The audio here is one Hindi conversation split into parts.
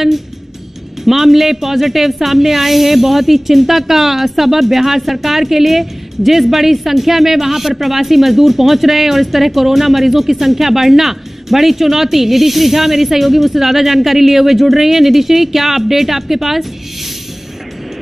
इक्यावन मामले पॉजिटिव सामने आए हैं। बहुत ही चिंता का सबब बिहार सरकार के लिए। जिस बड़ी संख्या में वहाँ पर प्रवासी मजदूर पहुँच रहे हैं और इस तरह कोरोना मरीजों की संख्या बढ़ना बड़ी चुनौती। निधिश्री झा मेरी सहयोगी, मुझसे ज़्यादा जानकारी लिए हुए जुड़ रही हैं। निधिश्री क्या अपडेट आपके पास?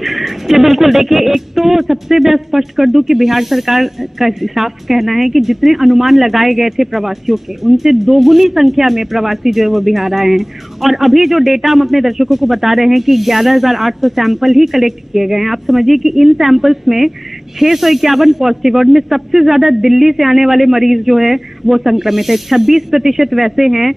जी बिल्कुल। देखिए एक तो सबसे मैं स्पष्ट कर दूँ कि बिहार सरकार का साफ़ कहना है कि जितने अनुमान लगाए गए थे प्रवासियों के उनसे दोगुनी संख्या में प्रवासी जो है वो बिहार आए हैं। और अभी जो डेटा हम अपने दर्शकों को बता रहे हैं कि 11,800 सैंपल ही कलेक्ट किए गए हैं। आप समझिए कि इन सैंपल्स में छह सौ इक्यावन पॉजिटिव और में सबसे ज़्यादा दिल्ली से आने वाले मरीज़ जो है वो संक्रमित है। छब्बीस प्रतिशत वैसे हैं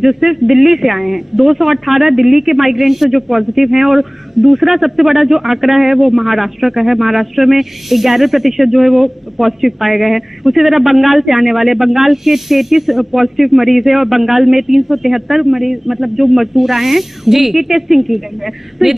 जो सिर्फ़ दिल्ली से आए हैं। 218 दिल्ली के माइग्रेंट्स जो पॉजिटिव हैं और दूसरा सबसे बड़ा जो आंकड़ा है वो महाराष्ट्र का है। महाराष्ट्र में ग्यारह प्रतिशत जो है वो पॉजिटिव पाए गए हैं। उसी तरह बंगाल से आने वाले बंगाल के तैतीस पॉजिटिव मरीज़ है और बंगाल में तीन सौ तिहत्तर मरीज़ मतलब जो मजदूर आए हैं उनकी टेस्टिंग की गई है। तो ये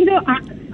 जो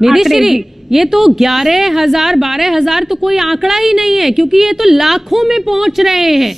निधिश्री ये तो ग्यारह हज़ार, बारह हज़ार तो कोई आंकड़ा ही नहीं है, क्योंकि ये तो लाखों में पहुँच रहे हैं।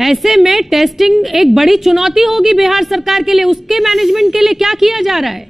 ऐसे में टेस्टिंग एक बड़ी चुनौती होगी बिहार सरकार के लिए, उसके मैनेजमेंट के लिए क्या किया जा रहा है?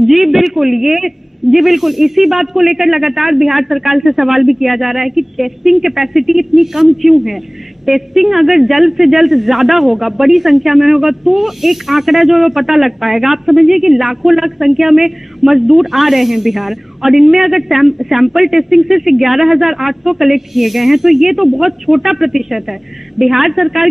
जी, बिल्कुल, ये, जी, बिल्कुल, इसी बात को लेकर लगातार बिहार सरकार से सवाल भी किया जा रहा है कि टेस्टिंग कैपेसिटी इतनी कम क्यों है? टेस्टिंग अगर जल्द से जल्द ज़्यादा होगा, बड़ी संख्या में होगा तो एक आंकड़ा जो है पता लग पाएगा। आप समझिए कि लाखों लाख संख्या में मजदूर आ रहे हैं बिहार, और इनमें अगर सैंपल टेस्टिंग सिर्फ़ ग्यारह हज़ार आठ सौ कलेक्ट किए गए हैं तो ये तो बहुत छोटा प्रतिशत है। बिहार सरकार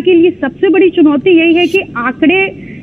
के लिए सबसे बड़ी चुनौती यही है कि आंकड़े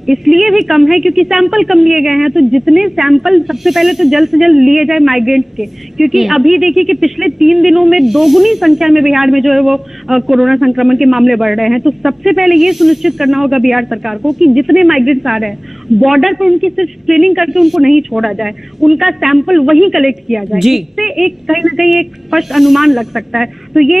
इसलिए भी कम है क्योंकि सैंपल कम लिए गए हैं। तो जितने सैंपल सबसे पहले तो जल्द से जल्द लिए जाए माइग्रेंट्स के। क्योंकि हम्म। अभी देखिए कि पिछले तीन दिनों में दोगुनी संख्या में बिहार में जो है वो कोरोना संक्रमण के मामले बढ़ रहे हैं। तो सबसे पहले ये सुनिश्चित करना होगा बिहार सरकार को कि जितने माइग्रेंट्स आ रहे हैं बॉर्डर पर उनकी सिर्फ़ स्क्रीनिंग करके उनको नहीं छोड़ा जाए। उनका सैंपल वहीं कलेक्ट किया जाए। इससे एक कहीं ना कहीं एक स्पष्ट अनुमान लग सकता है। तो ये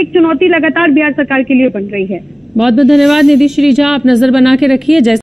एक चुनौती लगातार बिहार सरकार के लिए बन रही है। बहुत बहुत धन्यवाद निधि श्री झा आप नज़र बना के रखिए। जैसे